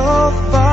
so far.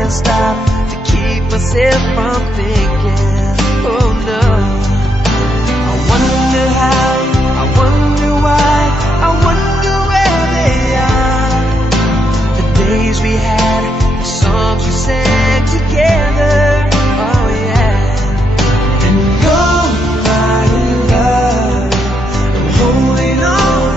can't stop to keep myself from thinking. Oh no, I wonder how.